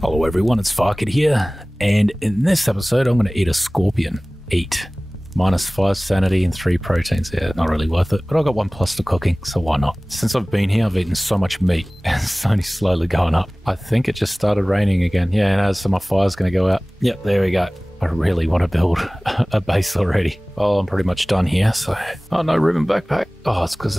Hello everyone, it's Farket here, and in this episode I'm going to eat a scorpion. Eat. Minus 5 sanity and 3 proteins. Yeah, not really worth it, but I've got 1 plus to cooking, so why not? Since I've been here, I've eaten so much meat, and it's only slowly going up. I think it just started raining again. Yeah, and so my fire's going to go out. Yep, there we go. I really want to build a base already. Oh, I'm pretty much done here, so... Oh, no ribbon backpack. Oh, it's because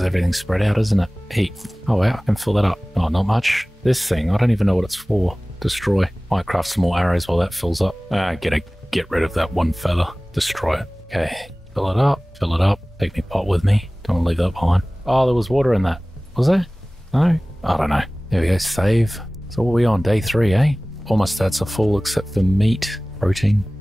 everything's spread out, isn't it? Heat. Oh, wow, I can fill that up. Oh, not much. This thing, I don't even know what it's for. Destroy. Might craft some more arrows while that fills up. Ah, get, a, get rid of that one feather. Destroy it. Okay, fill it up, fill it up. Take me pot with me. Don't want to leave that behind. Oh, there was water in that. Was there? No? I don't know. There we go, save. So what are we on? Day three, eh? Almost that's a full except for meat, protein,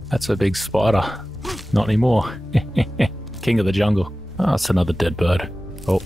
that's a big spider. Not anymore. King of the jungle. Oh, it's another dead bird. Oh,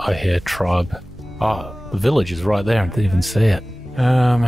I hear tribe. Ah, oh, the village is right there. I didn't even see it. Um,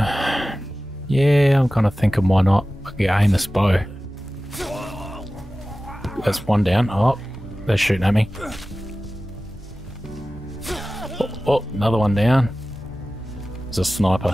yeah, I'm kind of thinking why not? Can aim this bow. That's one down. Oh, they're shooting at me. Oh, oh another one down. There's a sniper.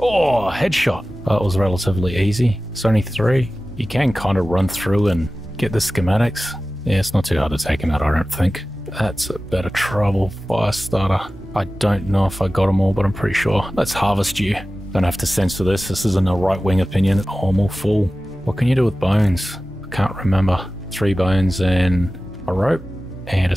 Oh, headshot. That was relatively easy. It's only three you can kind of run through and get the schematics. Yeah, it's not too hard to take them out, I don't think. That's a bit of trouble fire starter. I don't know if I got them all, but I'm pretty sure. Let's harvest you. Don't have to censor this. This isn't a right wing opinion. I'm all full. What can you do with bones? I can't remember. Three bones and a rope and a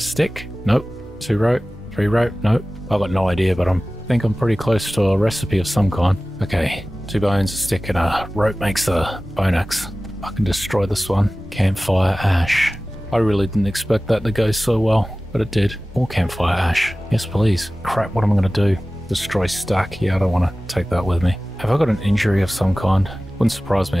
stick. Nope. Two rope. Three rope. Nope. I've got no idea, but I'm, I think I'm pretty close to a recipe of some kind. Okay. Two bones, a stick, and a rope makes a bone axe. I can destroy this one. Campfire ash. I really didn't expect that to go so well, but it did. More campfire ash. Yes, please. Crap, what am I going to do? Destroy stack. Yeah, I don't want to take that with me. Have I got an injury of some kind? Wouldn't surprise me.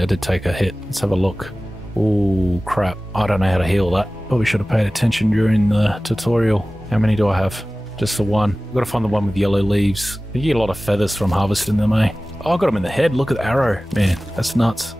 I did take a hit. Let's have a look. Oh, crap. I don't know how to heal that. Probably should have paid attention during the tutorial. How many do I have? Just the one. I've got to find the one with yellow leaves. You get a lot of feathers from harvesting them, eh? Oh, I got them in the head. Look at the arrow. Man, that's nuts.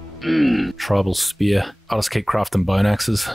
Tribal spear. I'll just keep crafting bone axes.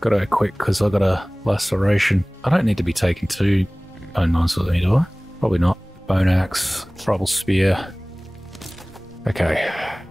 Gotta go quick because I got a laceration. I don't need to be taking two bone knives with me, do I? Probably not. Bone axe, tribal spear. Okay,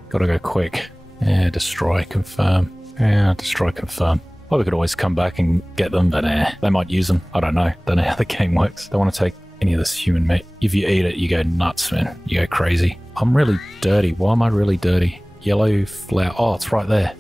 gotta go quick. Yeah, destroy, confirm. Yeah, destroy, confirm. Well, we could always come back and get them, but eh, they might use them. I don't know. Don't know how the game works. Don't want to take any of this human meat. If you eat it, you go nuts, man. You go crazy. I'm really dirty. Why am I really dirty? Yellow flower. Oh, it's right there.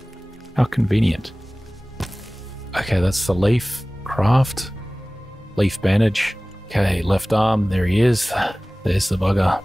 How convenient. Okay, that's the leaf. Craft. Leaf bandage. Okay, left arm. There he is. There's the bugger.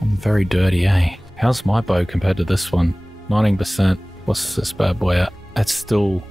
I'm very dirty, eh? How's my bow compared to this one? 19%. What's this bad boy at? That's still...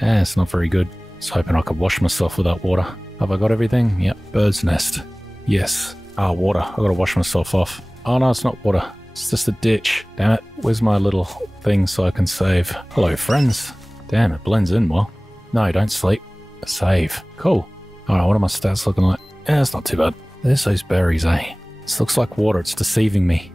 Eh, it's not very good. I was hoping I could wash myself with that water. Have I got everything? Yep. Bird's nest. Yes. Ah, water. i got to wash myself off. Oh no, it's not water. It's just a ditch. Damn it. Where's my little thing so I can save? Hello, friends. Damn, it blends in well. No, don't sleep. Save. Cool. Alright, what are my stats looking like? Yeah, it's not too bad. There's those berries, eh? This looks like water. It's deceiving me.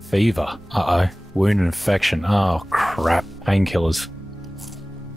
Fever. Uh-oh. Wound infection. Oh, crap. Painkillers.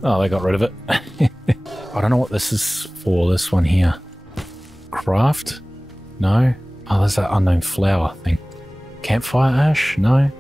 Oh, they got rid of it. I don't know what this is for, this one here. Craft? No? Oh, there's that unknown flower thing. Campfire ash? No.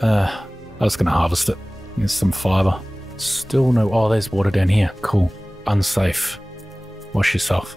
Uh, I was going to harvest it. There's some fiber. Still no. Oh, there's water down here. Cool. Unsafe. Wash yourself.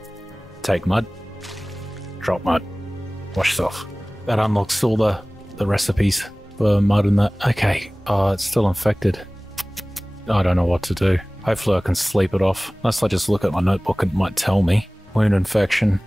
Take mud. Drop mud. Wash yourself. That unlocks all the, the recipes for mud and that. Okay. Oh, it's still infected. I don't know what to do. Hopefully I can sleep it off. Unless I just look at my notebook and it might tell me. Wound infection.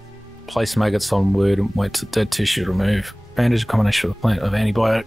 Place maggots on wound and wait to dead tissue to remove bandage combination a plant of antibiotic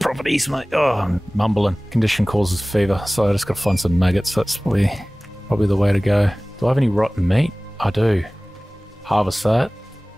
properties, mate. Oh, I'm mumbling. Condition causes fever, so I just got to find some maggots. That's probably probably the way to go. Do I have any rotten meat? I do. Harvest that.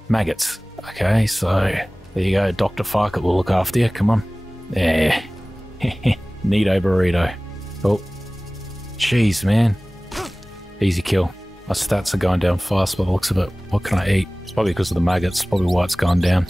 Maggots. Okay, so there you go. Dr. Farket will look after you. Come on. Yeah. Neato burrito. Oh. Jeez, man. Easy kill. My stats are going down fast by the looks of it. What can I eat? It's probably because of the maggots. Probably why it's gone down.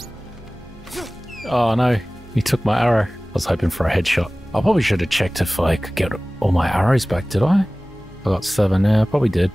Oh no, he took my arrow. I was hoping for a headshot. I probably should have checked if I could get all my arrows back, did I? I got seven now, probably did.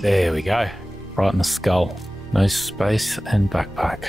There we go. Right in the skull. No space and backpack.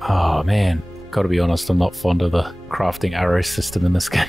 Oh man, gotta be honest, I'm not fond of the crafting arrow system in this game.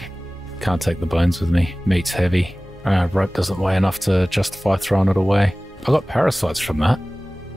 Can't take the bones with me. Meat's heavy. Uh, rope doesn't weigh enough to justify throwing it away. I got parasites from that.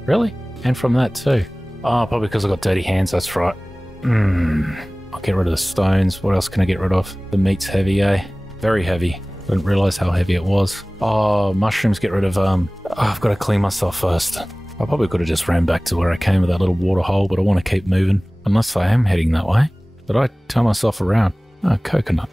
Really? And from that too. Oh, probably because I got dirty hands, that's right. Hmm. I'll get rid of the stones. What else can I get rid of? The meat's heavy, eh? Very heavy. Didn't realize how heavy it was. Oh, mushrooms get rid of, um, oh, I've got to clean myself first. I probably could have just ran back to where I came with that little water hole, but I want to keep moving. Unless I am heading that way. But I turn myself around? Oh, coconut.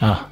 Ah,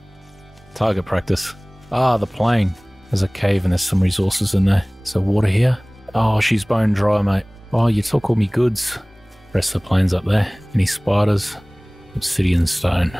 target practice. Ah, the plane. There's a cave and there's some resources in there. So water here? Oh, she's bone dry, mate. Oh, you took all me goods. Rest of the plane's up there. Any spiders? Obsidian stone.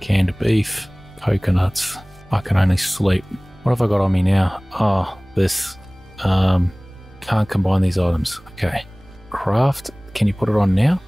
Canned beef. Coconuts. I can only sleep. What have I got on me now? Oh, this. Um, can't combine these items. Okay. Craft. Can you put it on now?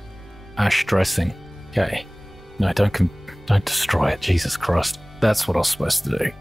Ash dressing. Okay. No, don't don't destroy it. Jesus Christ. That's what I was supposed to do.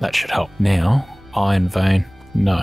That should help. Now, iron vein. No.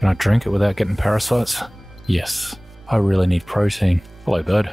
Can I drink it without getting parasites? Yes. I really need protein. Hello, bird.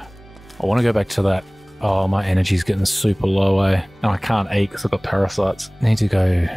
I want to go back to that. Oh, my energy's getting super low, eh? And I can't eat because I've got parasites. need to go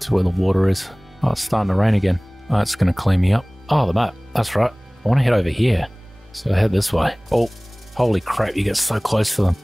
to where the water is. Oh, it's starting to rain again. Oh, it's going to clean me up. Oh, the map. That's right. I want to head over here. So head this way. Oh, holy crap, you get so close to them.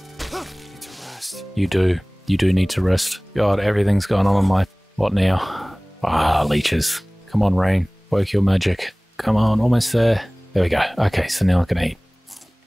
You do. You do need to rest. God, everything's going on in my... What now? Ah, leeches. Come on, Rain. Work your magic. Come on, almost there. There we go. Okay, so now I can eat.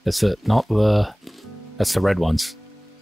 That's it. Not the... That's the red ones.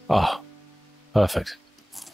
Oh, perfect.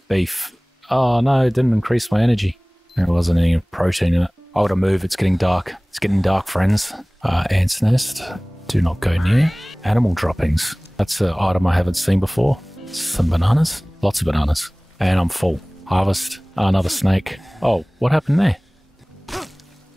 Beef. Oh, no, it didn't increase my energy. There wasn't any protein in it. I gotta move. It's getting dark. It's getting dark, friends. Uh, ant's nest. Do not go near. Animal droppings. That's an item I haven't seen before. Some bananas. Lots of bananas. And I'm full. Harvest. another snake. Oh, what happened there?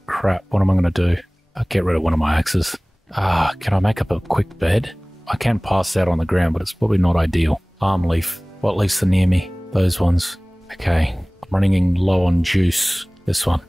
Crap, what am I going to do? I'll get rid of one of my axes. Ah, can I make up a quick bed? I can pass out on the ground, but it's probably not ideal. Palm leaf. What leaves are near me? Those ones. Okay. I'm running low on juice. This one.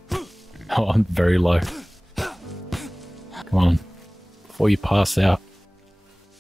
Oh, I'm very low. Come on. Before you pass out.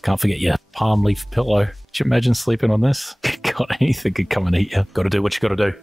Can't forget your palm leaf pillow. Could you imagine sleeping on this? God, anything could come and eat you. Gotta do what you gotta do.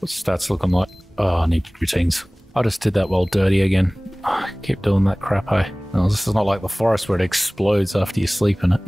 What's stats looking like? Oh, I need routines. I just did that while dirty again. Oh, keep doing that crap, hey? No, this is not like the forest where it explodes after you sleep in it.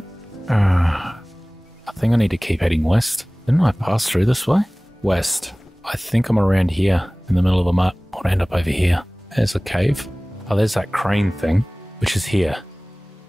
Uh, I think I need to keep heading west. Didn't I pass through this way? West. I think I'm around here in the middle of the map. I end up over here. There's a cave. Oh, there's that crane thing, which is here.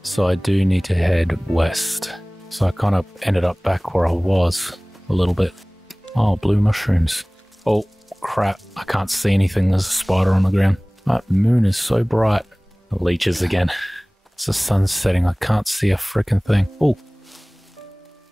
So I do need to head west. So I kind of ended up back where I was a little bit. Oh, blue mushrooms. Oh, crap. I can't see anything. There's a spider on the ground. That moon is so bright. The leeches again. It's the sun setting. I can't see a freaking thing. Oh,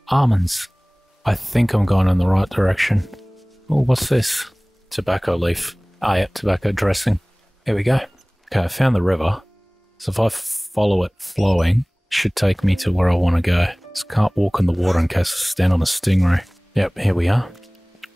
almonds. I think I'm going in the right direction. Oh, what's this? Tobacco leaf. Ah, yep, tobacco dressing. Here we go. Okay, I found the river. So if I follow it flowing, it should take me to where I want to go. Just can't walk in the water in case I stand on a stingray. Yep, here we are.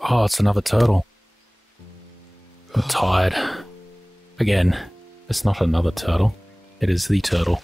Oh, it's another turtle. I'm tired. Again, it's not another turtle. It is the turtle.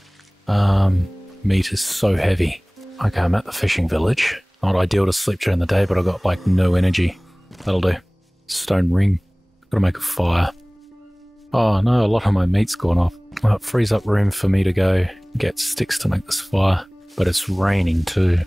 Um, meat is so heavy. Okay, I'm at the fishing village. Not ideal to sleep during the day, but I got like no energy. That'll do. Stone ring. Gotta make a fire. Oh no, a lot of my meat's gone off. Well, it frees up room for me to go get sticks to make this fire. But it's raining too.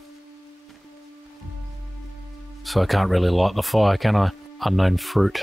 So I can't really light the fire, can I? Unknown fruit.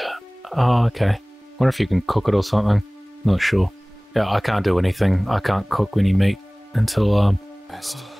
Oh, okay. Wonder if you can cook it or something. Not sure. Yeah, I can't do anything. I can't cook any meat until um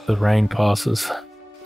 the rain passes.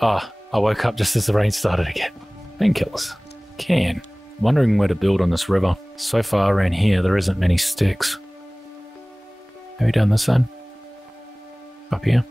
Ah, I woke up just as the rain started again. Painkillers. Can. Wondering where to build on this river. So far around here, there isn't many sticks. Maybe down this end? Up here?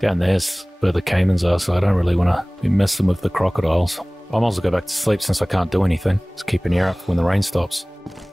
Down there's where the caimans are, so I don't really want to be messing with the crocodiles. I might as well go back to sleep since I can't do anything. Just keep an ear up when the rain stops.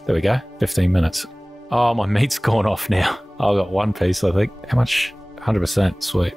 There we go. 15 minutes. Oh, my meat's gone off now. I've got one piece, I think. How much? 100%. Sweet.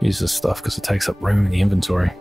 Use this stuff because it takes up room in the inventory.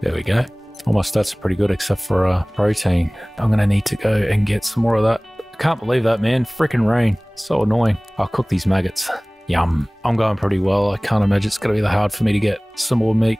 There we go. All my stats are pretty good except for uh, protein. I'm going to need to go and get some more of that. I can't believe that, man. Freaking rain. So annoying. I'll cook these maggots. Yum. I'm going pretty well. I can't imagine it's going to be that hard for me to get some more meat.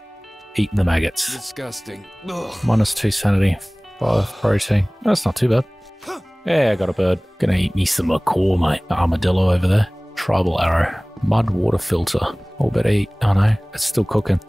Eating the maggots. Disgusting. Ugh. Minus two sanity, five protein. That's not too bad. Yeah, I got a bird. Gonna eat me some macaw, mate. Armadillo over there. Tribal arrow. Mud water filter. All better eat. Oh know. it's still cooking.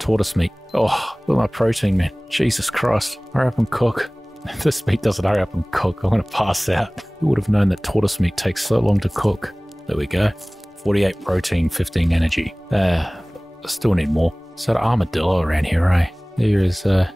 Tortoise meat. Oh, look at my protein, man. Jesus Christ. Hurry up and cook. If this meat doesn't hurry up and cook, I'm gonna pass out. Who would have known that tortoise meat takes so long to cook? There we go. 48 protein, 15 energy. Uh, I still need more. Is that armadillo around here, eh? There is, uh,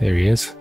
there he is.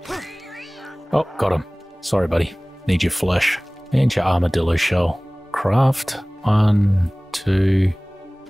Oh, got him. Sorry, buddy. Need your flesh. And your armadillo shell. Craft. One, two,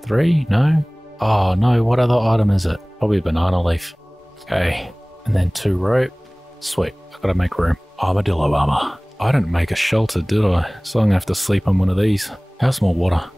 three? No? Oh, no. What other item is it? Probably a banana leaf. Okay. And then two rope. Sweet. I gotta make room. Armadillo armor. I didn't make a shelter, did I? So I'm gonna have to sleep on one of these. How's more water?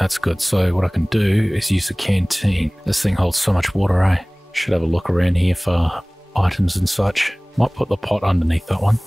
That's good. So what I can do is use the canteen. This thing holds so much water, eh? Should have a look around here for items and such. Might put the pot underneath that one.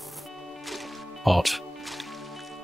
Pot.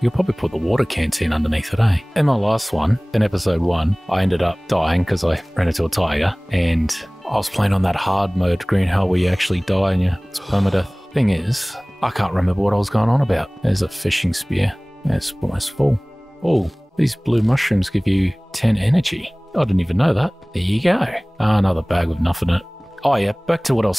You'll probably put the water canteen underneath it, eh? In my last one, in episode one, I ended up dying because I ran into a tiger and I was playing on that hard mode, green hell, where you actually die and you, it's permadeath. Thing is, I can't remember what I was going on about. There's a fishing spear. It's almost full. Oh, these blue mushrooms give you 10 energy. I didn't even know that. There you go. Ah, another bag with nothing in it. Oh yeah, back to what I was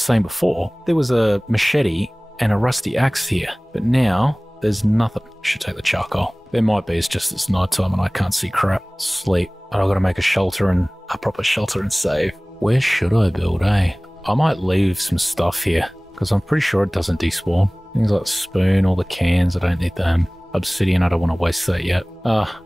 saying before. There was a machete and a rusty axe here, but now there's nothing. Should take the charcoal. There might be, it's just it's nighttime and I can't see crap. Sleep. But I've got to make a shelter and a proper shelter and save. Where should I build, eh? I might leave some stuff here, because I'm pretty sure it doesn't despawn. Things like spoon, all the cans, I don't need them. Obsidian, I don't want to waste that yet. Ah,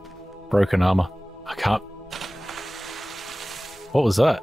broken armor. I can't. What was that?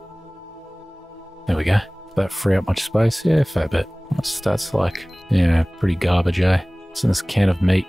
There we go. That free up much space? Yeah, fair bit. What's stats like? Yeah, pretty garbage, eh? What's in this can of meat?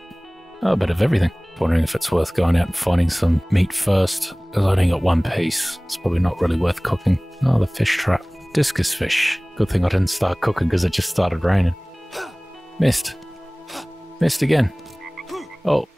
Oh, a bit of everything. Wondering if it's worth going out and finding some meat first, because I only got one piece. It's probably not really worth cooking. Oh, the fish trap. Discus fish. Good thing I didn't start cooking because it just started raining. Missed. Missed again. Oh.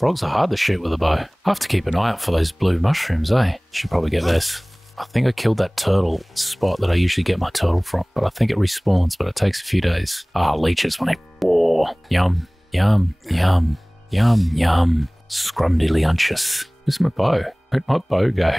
Frogs are hard to shoot with a bow. I have to keep an eye out for those blue mushrooms, eh? Should probably get this. I think I killed that turtle spot that I usually get my turtle from, but I think it respawns, but it takes a few days. Ah, leeches when they war. Yum, yum, yum, yum, yum. Scrumdiddlyuncious. Where's my bow? Where'd my bow go?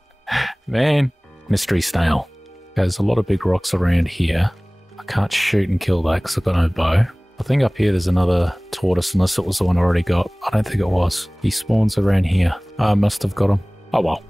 Man. Mystery snail. There's a lot of big rocks around here. I can't shoot and kill that because I've got no bow. I think up here there's another tortoise, unless it was the one I already got. I don't think it was. He spawns around here. I must have got him. Oh well.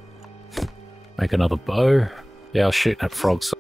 Make another bow. Yeah, I was shooting at frogs.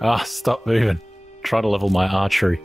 Ah, stop moving. Try to level my archery.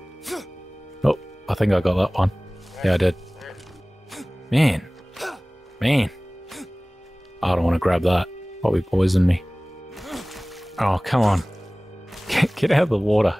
Oh, I think I got that one. Yeah, I did. Man. Man. I don't want to grab that. Probably poison me. Oh, come on. Get, get out of the water.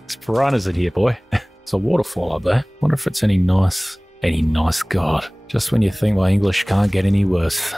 There's piranhas in here, boy. It's a waterfall up there. Wonder if it's any nice. Any nice god. Just when you think my English can't get any worse.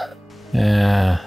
Yeah,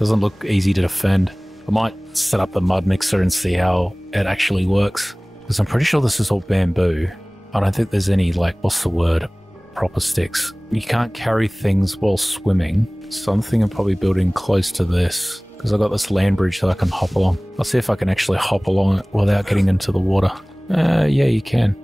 doesn't look easy to defend. I might set up the mud mixer and see how it actually works. Because I'm pretty sure this is all bamboo. I don't think there's any, like, what's the word? Proper sticks. You can't carry things while swimming. So I'm probably building close to this. Because I've got this land bridge that I can hop along. I'll see if I can actually hop along it without getting into the water. Uh, yeah, you can.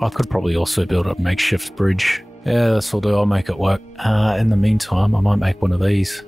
I could probably also build a makeshift bridge. Yeah, this will do. I'll make it work. Uh, in the meantime, I might make one of these.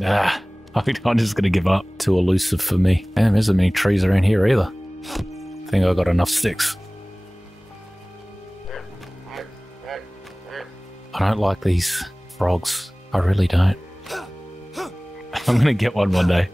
Ah, I'm just going to give up. Too elusive for me. Damn, there isn't many trees around here either. I think I got enough sticks. I don't like these frogs. I really don't. I'm going to get one one day.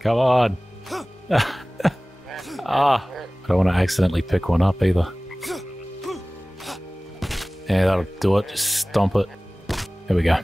Come on. ah, I don't want to accidentally pick one up either. Yeah, that'll do it. Just stomp it. There we go.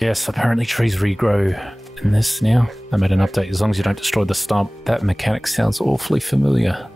Yes, apparently trees regrow in this now. I made an update. As long as you don't destroy the stump, that mechanic sounds awfully familiar.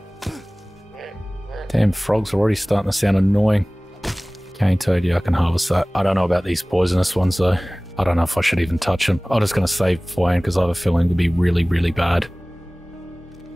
Damn, frogs are already starting to sound annoying. Cane toad, yeah, I can harvest that. I don't know about these poisonous ones though. I don't know if I should even touch them. I'm just going to save Fwayne because I have a feeling it'll be really, really bad.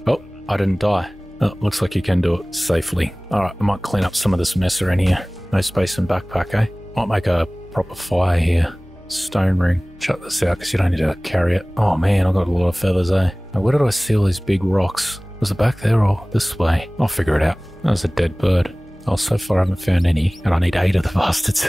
Oh, I didn't die. Oh, looks like you can do it safely. Alright, I might clean up some of this mess around here. No space in backpack, eh? Might make a proper fire here. Stone ring. Shut this out because you don't need to carry it. Oh man, I got a lot of feathers, eh? Now, where did I see all these big rocks? Was it back there or this way? I'll figure it out. That was a dead bird. Oh, so far I haven't found any, and I need eight of the bastards.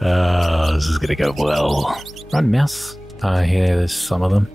oh, this is gonna go well. Run, mouse. Ah, uh, yeah, there's some of them.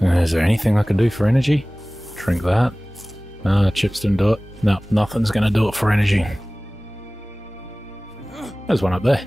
Uh, is there anything I can do for energy? Drink that. Ah, uh, chips didn't do it. No, nothing's gonna do it for energy. There's one up there.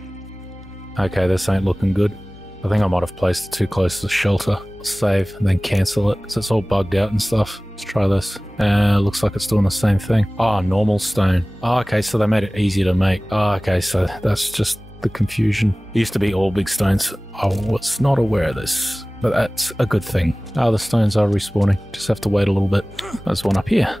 Okay, this ain't looking good. I think I might have placed it too close to the shelter. Save and then cancel it because it's all bugged out and stuff. Let's try this. Uh, looks like it's doing the same thing. Ah, oh, normal stone. Oh, okay, so they made it easier to make. Oh, okay, so that's just the confusion. It used to be all big stones. I was not aware of this, but that's a good thing. Ah, oh, the stones are respawning. Just have to wait a little bit. There's one up here.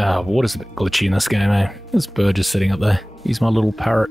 Ah, water's a bit glitchy in this game, eh? This bird just sitting up there. He's my little parrot.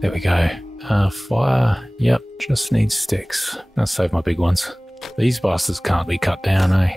There we go. Uh, fire. Yep, just need sticks. I'll save my big ones. These bastards can't be cut down, eh?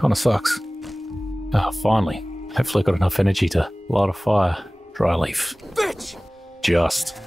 Kinda sucks. Ah, oh, finally. Hopefully I got enough energy to light a fire. Dry leaf. Bitch! Just.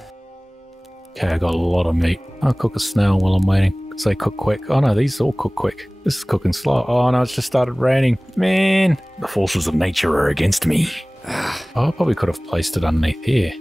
Okay, I got a lot of meat. I'll cook a snail while I'm waiting. Because they cook quick. Oh no, these all cook quick. This is cooking slow. Oh no, it's just started raining. Man! The forces of nature are against me. Ah. oh, I probably could have placed it underneath here.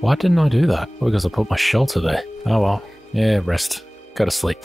Why didn't I do that? Well, because I put my shelter there. Oh well. Yeah, rest. Go to sleep.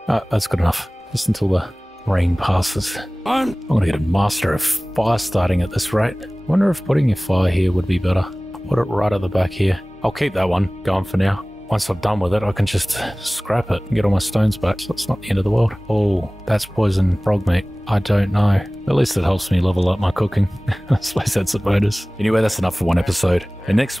Oh, that's good enough. Just until the rain passes. I'm, I'm gonna get a master of fire starting at this rate. Wonder if putting your fire here would be better. Put it right at the back here. I'll keep that one going for now. Once I'm done with it, I can just scrap it and get all my stones back, so not the end of the world. Oh, that's poison frog meat. I don't know. At least it helps me level up my cooking. I suppose that's a bonus. Anyway, that's enough for one episode. The next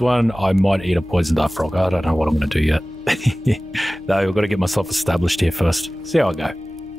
one, I might eat a poisoned dart frog. I don't know what I'm going to do yet. no, I've got to get myself established here first. See how I go.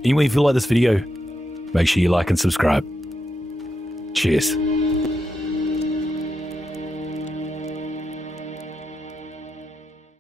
Anyway, if you like this video, make sure you like and subscribe. Cheers.